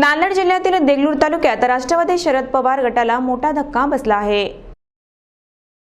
नांदेड जिल्ह्यातील देगलूर तालुक्यात राष्ट्रवादी शरद पवार गटाला मोठा धक्का बसला आहे.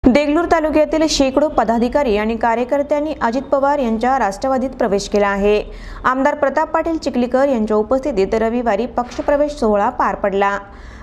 देगलूर तालुक्यातील शेकडो पदाधिकारी आणि कार्यकर्त्यांनी अजित पवार यांच्या राष्ट्रवादीत प्रवेश केला आहे. आमदार प्रताप पाटील चिखलीकर यांच्या उपस्थितीत रविवारी पक्षप्रवेश सोहळा पार पडला.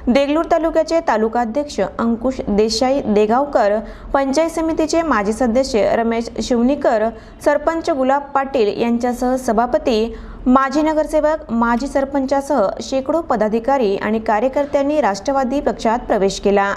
देगलूर तालुक्याचे तालुकाध्यक्ष अंकुश देसाई देगावकर पंचायत समितीचे माजी सदस्य रमेश शिवनीकर सरपंच गुलाब पाटील यांच्यासह सभापती माजी नगरसेवक माजी सरपंचासह शेकडो पदाधिकारी आणि कार्यकर्त्यांनी राष्ट्रवादी पक्षात प्रवेश केला.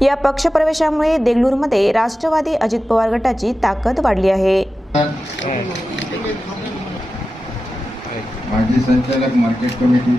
या पक्षप्रवेशामुळे देगलूरमध्ये राष्ट्रवादी अजित पवार गटाची ताकद वाढली आहे. माजी संचालक मार्केट कमिटी.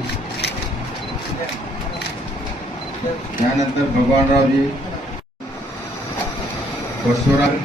त्यानंतर भगवानरावजी. बसवराज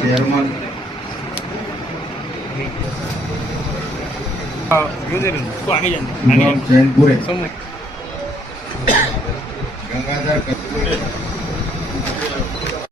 चेअरमन.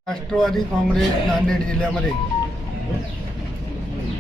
राष्ट्रवादी काँग्रेस नांदेड जिल्ह्यामध्ये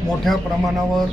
मोठ्या प्रमाणावर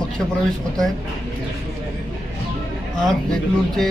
पक्षप्रवेश होत आहेत आज देगलूरचे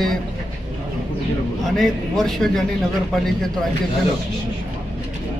अनेक वर्ष ज्यांनी नगरपालिकेत राज्य केलं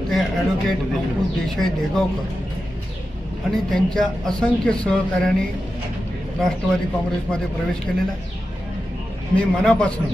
ते ॲडव्होकेट अंकुश देसाई देगावकर आणि त्यांच्या असंख्य सहकार्याने राष्ट्रवादी काँग्रेसमध्ये प्रवेश केलेला मी मनापासून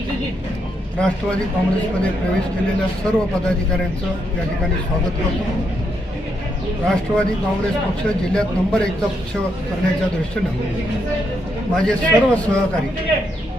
राष्ट्रवादी काँग्रेसमध्ये प्रवेश केलेल्या सर्व पदाधिकाऱ्यांचं या ठिकाणी स्वागत करतो. राष्ट्रवादी काँग्रेस पक्ष जिल्ह्यात नंबर एकचा पक्ष करण्याच्या दृष्टीनं माझे सर्व सहकारी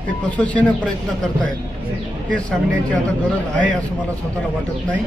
हे कसोशीनं प्रयत्न करत आहेत हे सांगण्याची आता गरज आहे असं मला स्वतःला वाटत नाही.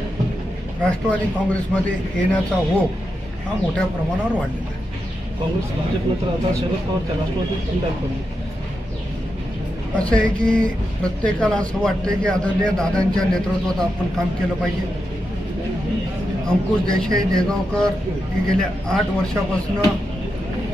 राष्ट्रवादी काँग्रेसमध्ये येण्याचा ओघ हा मोठ्या प्रमाणावर वाढलेला आहे. काँग्रेस भाजपनं तर आता शरद पवारच्या राष्ट्रवादीत अंतर करू असं आहे की प्रत्येकाला असं वाटतं की आदरणीय दादांच्या नेतृत्वात आपण काम केलं पाहिजे. अंकुश देसाई देगावकर हे गेल्या आठ वर्षापासून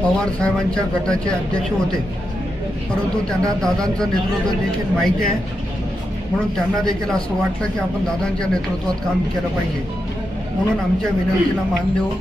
पवार साहेबांच्या गटाचे अध्यक्ष होते. परंतु त्यांना दादांचं नेतृत्व देखील माहिती आहे. म्हणून त्यांना देखील असं वाटलं की आपण दादांच्या नेतृत्वात काम केलं पाहिजे. म्हणून आमच्या विनंतीला मान देऊन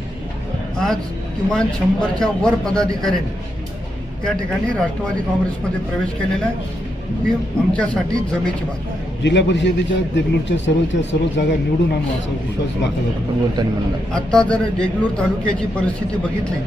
आज किमान शंभरच्या वर पदाधिकाऱ्यांनी या ठिकाणी राष्ट्रवादी काँग्रेसमध्ये प्रवेश केलेला आहे. ही आमच्यासाठी जमेची बाब आहे. जिल्हा परिषदेच्या देगलूरच्या सर्वच्या सर्व जागा निवडून आणू असा विश्वास दाखवला आत्ता जर देगलूर तालुक्याची परिस्थिती बघितली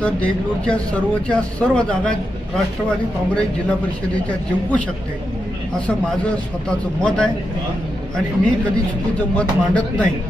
तर देगलूरच्या सर्वच्या सर्व जागा राष्ट्रवादी काँग्रेस जिल्हा परिषदेच्या जिंकू शकते असं माझं स्वतःचं मत आहे. आणि मी कधी चुकीचं मत मांडत नाही.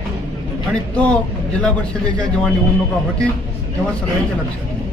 आणि तो जिल्हा परिषदेच्या जेव्हा निवडणुका होतील तेव्हा सगळ्यांच्या लक्षात येईल.